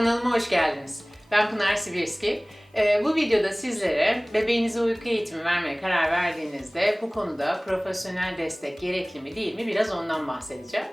Kanalıma hoş geldiniz. Ben Pınar Sibirski. Ee, bu videoda sizlere bebeğinize uyku eğitimi vermeye karar verdiğinizde bu konuda profesyonel destek gerekli mi değil mi biraz ondan bahsedeceğim.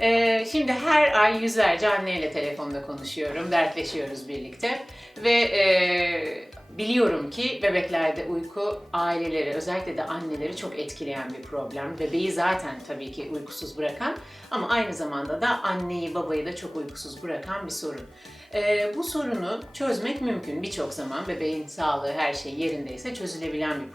Ee, şimdi her ay yüzlerce anneyle telefonda konuşuyorum, dertleşiyoruz birlikte ve e, biliyorum ki bebeklerde uyku aileleri, özellikle de anneleri çok etkileyen bir problem. Bebeği zaten tabii ki uykusuz bırakan ama aynı zamanda da anneyi, babayı da çok uykusuz bırakan bir sorun. Ee, bu sorunu çözmek mümkün birçok zaman. Bebeğin sağlığı, her şey yerindeyse çözülebilen bir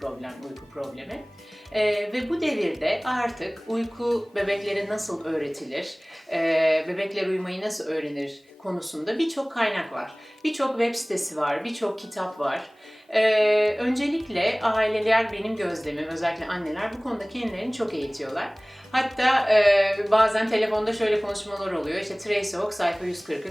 problem, uyku problemi. Ee, ve bu devirde artık uyku bebeklere nasıl öğretilir, e, bebekler uyumayı nasıl öğrenir konusunda birçok kaynak var. Birçok web sitesi var, birçok kitap var. Ee, öncelikle aileler benim gözlemim, özellikle anneler bu konuda kendilerini çok eğitiyorlar. Hatta e, bazen telefonda şöyle konuşmalar oluyor. İşte Tracy Hawk sayfa 140.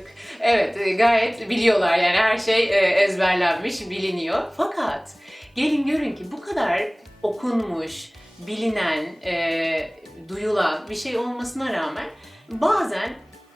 Evet e, gayet biliyorlar yani her şey e, ezberlenmiş, biliniyor. Fakat gelin görün ki bu kadar okunmuş, bilinen, e, duyulan bir şey olmasına rağmen bazen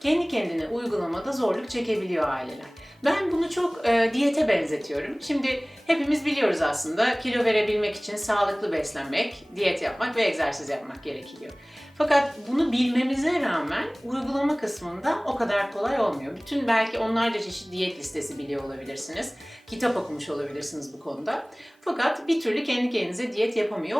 kendi kendine uygulamada zorluk çekebiliyor aileler. Ben bunu çok e, diyete benzetiyorum. Şimdi hepimiz biliyoruz aslında kilo verebilmek için sağlıklı beslenmek, diyet yapmak ve egzersiz yapmak gerekiyor. Fakat bunu bilmemize rağmen uygulama kısmında o kadar kolay olmuyor. Bütün belki onlarca çeşit diyet listesi biliyor olabilirsiniz. Kitap okumuş olabilirsiniz bu konuda. Fakat bir türlü kendi kendinize diyet yapamıyor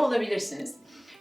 olabilirsiniz.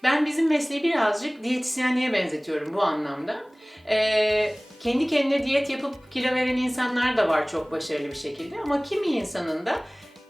Ben bizim mesleği birazcık diyetisyenliğe benzetiyorum bu anlamda. Ee, kendi kendine diyet yapıp kilo veren insanlar da var çok başarılı bir şekilde ama kimi insanın da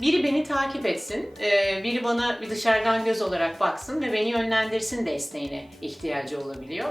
biri beni takip etsin, e, biri bana bir dışarıdan göz olarak baksın ve beni yönlendirsin desteğine ihtiyacı olabiliyor.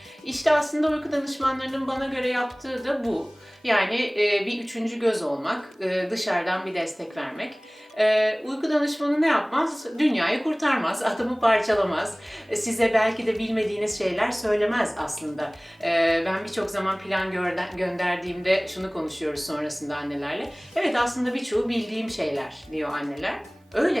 İşte aslında uyku danışmanlarının bana göre yaptığı da bu. Yani e, bir üçüncü göz olmak, e, dışarıdan bir destek vermek. E, uyku danışmanı ne yapmaz? Dünyayı kurtarmaz, atomu parçalamaz. E, Size belki de bilmediğiniz şeyler söylemez aslında. E, ben birçok zaman plan gönderdiğimde şunu konuşuyoruz sonrasında annelerle. Evet aslında birçoğu bildiğim şeyler diyor anneler. Öyle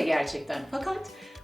gerçekten. Fakat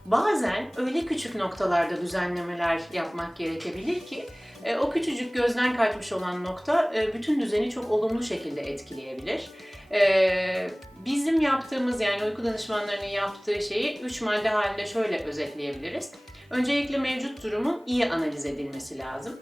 bazen öyle küçük noktalarda düzenlemeler yapmak gerekebilir ki e, o küçücük gözden kaçmış olan nokta e, bütün düzeni çok olumlu şekilde etkileyebilir. E, bizim yaptığımız yani uyku danışmanlarının yaptığı şeyi üç madde halinde şöyle özetleyebiliriz. Öncelikle mevcut durumun iyi analiz edilmesi lazım.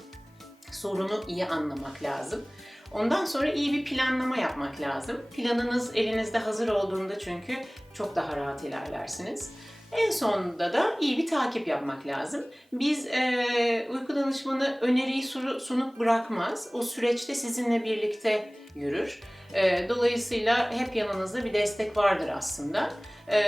Sorunu iyi anlamak lazım. Ondan sonra iyi bir planlama yapmak lazım. Planınız elinizde hazır olduğunda çünkü çok daha rahat ilerlersiniz. En sonunda da iyi bir takip yapmak lazım. Biz e, uyku danışmanı öneriyi sunup bırakmaz. O süreçte sizinle birlikte yürür. E, dolayısıyla hep yanınızda bir destek vardır aslında. E,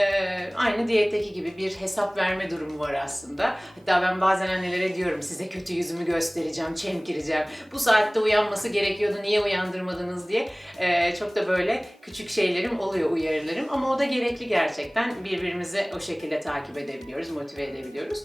aynı diyetteki gibi bir hesap verme durumu var aslında. Hatta ben bazen annelere diyorum size kötü yüzümü göstereceğim, çemkireceğim. Bu saatte uyanması gerekiyordu, niye uyandırmadınız diye. E, çok da böyle küçük şeylerim oluyor, uyarılarım. Ama o da gerekli gerçekten. Birbirimizi o şekilde takip edebiliyoruz, motive edebiliyoruz.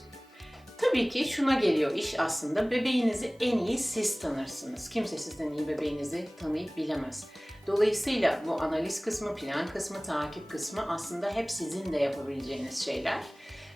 Tabii ki şuna geliyor iş aslında. Bebeğinizi en iyi siz tanırsınız. Kimse sizden iyi bebeğinizi tanıyıp bilemez. Dolayısıyla bu analiz kısmı, plan kısmı, takip kısmı aslında hep sizin de yapabileceğiniz şeyler.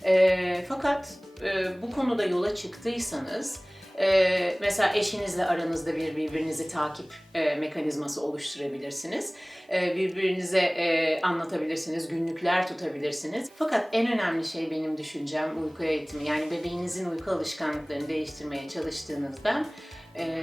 Ee, fakat e, bu konuda yola çıktıysanız, e, mesela eşinizle aranızda bir birbirinizi takip e, mekanizması oluşturabilirsiniz. E, birbirinize e, anlatabilirsiniz, günlükler tutabilirsiniz. Fakat en önemli şey benim düşüncem uyku eğitimi. Yani bebeğinizin uyku alışkanlıklarını değiştirmeye çalıştığınızda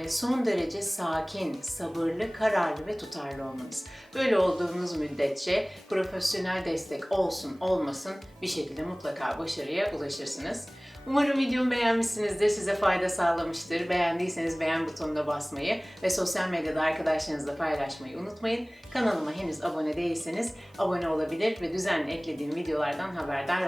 son derece sakin, sabırlı, kararlı ve tutarlı olmanız. Böyle olduğunuz müddetçe profesyonel destek olsun olmasın bir şekilde mutlaka başarıya ulaşırsınız. Umarım videomu beğenmişsinizdir, size fayda sağlamıştır. Beğendiyseniz beğen butonuna basmayı ve sosyal medyada arkadaşlarınızla paylaşmayı unutmayın. Kanalıma henüz abone değilseniz abone olabilir ve düzenli eklediğim videolardan haberdar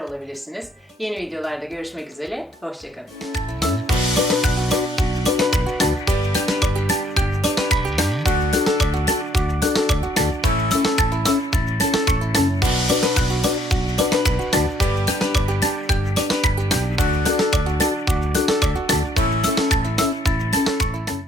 olabilirsiniz. Yeni videolarda görüşmek üzere, hoşçakalın.